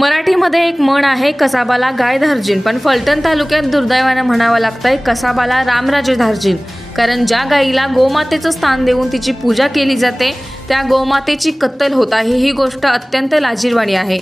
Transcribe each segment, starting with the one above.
मराठीमध्ये एक म्हण आहे कसाबाला गाय धार्जिन. पण फलटण तालुक्यात दुर्दैवानं म्हणावं लागतंय कसाबाला रामराजे धार्जिन. कारण ज्या गाईला गोमातेचं स्थान देऊन तिची पूजा केली जाते त्या गोमातेची कत्तल होत आहे ही गोष्ट अत्यंत लाजीरवाणी आहे.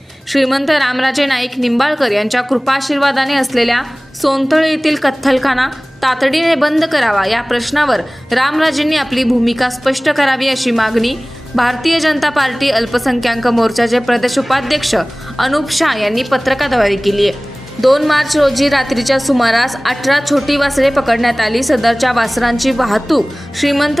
श्रीमंत रामराजे नाईक निंबाळकर यांच्या कृपाशीर्वादाने असलेल्या सोनतळ येथील कत्थलखाना तातडीने बंद करावा या प्रश्नावर रामराजेंनी आपली भूमिका स्पष्ट करावी अशी मागणी भारतीय जनता पार्टी अल्पसंख्याक मोर्चाचे प्रदेश उपाध्यक्ष अनुप शाह यांनी पत्रकाद्वारे केली आहे. दोन मार्च रोजी रात्रीच्या सुमारास अठरा छोटी वासरे पकडण्यात आली. सदरच्या वासरांची वाहतूक श्रीमंत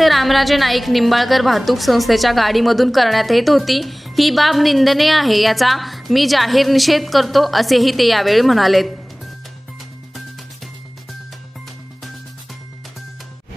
रामराजे नाईक निंबाळकर वाहतूक संस्थेच्या गाडीमधून करण्यात येत होती. ही बाब निंदनीय आहे याचा मी जाहीर निषेध करतो असेही ते यावेळी म्हणाले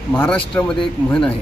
महाराष्ट्रामध्ये एक म्हण आहे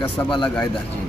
कसाबाला गाय दाजी.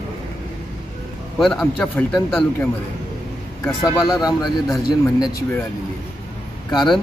पण आमच्या फलटण तालुक्यामध्ये कसाबाला रामराजे धार्जिन म्हणण्याची वेळ आलेली आहे. कारण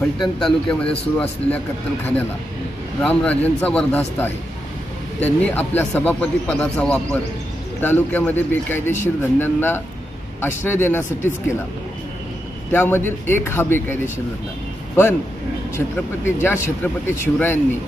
फलटण तालुक्यामध्ये सुरू असलेल्या कत्तलखान्याला रामराजेंचा वर्धास्त आहे. त्यांनी आपल्या सभापती पदाचा वापर तालुक्यामध्ये बेकायदेशीर धंद्यांना आश्रय देण्यासाठीच केला. त्यामधील एक हा बेकायदेशीर धंदा. पण छत्रपती ज्या छत्रपती शिवरायांनी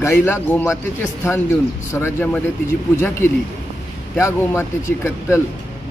गाईला गोमातेचे स्थान देऊन स्वराज्यामध्ये तिची पूजा केली त्या गोमातेची कत्तल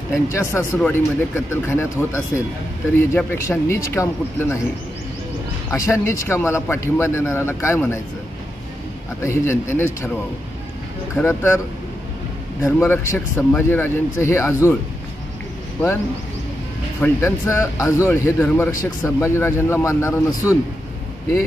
त्यांच्या सासरवाडीमध्ये कत्तलखान्यात होत असेल तर याच्यापेक्षा नीच काम कुठलं नाही. अशा नीच कामाला पाठिंबा देणाऱ्याला काय म्हणायचं? आता हे जनतेनेच ठरवावं. खरं तर धर्मरक्षक संभाजीराजांचं हे आजोळ पण फलटणचं आजोळ हे धर्मरक्षक संभाजीराजांना मानणारं नसून ते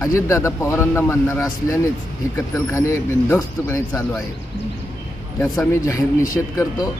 अजितदादा पवारांना मानणारं असल्यानेच हे कत्तलखाने बिनधस्तपणे चालू आहे याचा मी जाहीर निषेध करतो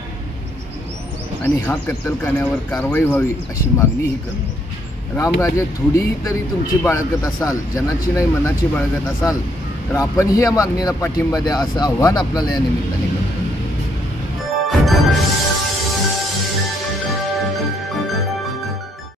आणि हा कत्तलखान्यावर कारवाई व्हावी अशी मागणीही करतो. रामराजे थोडीही तरी तुमची बाळगत असाल जनाची नाही मनाची बाळगत असाल तर आपणही या मागणीला पाठिंबा द्या असं आव्हान आपल्याला या निमित्ताने